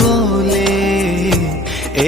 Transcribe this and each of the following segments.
বলে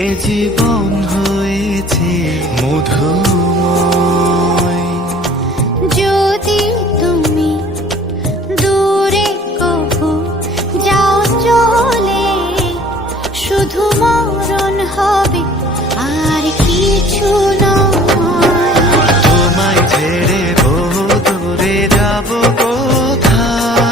এ জীবন হয়েছে মধুময়।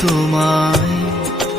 তোমায়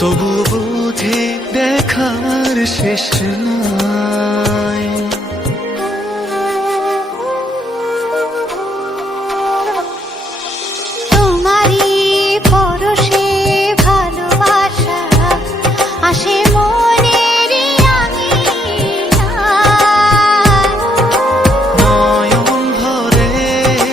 তবু বুঝে দেখার শেষ না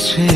সে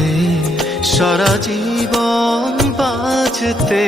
সারা জীবন বাঁচতে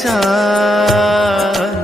চায়।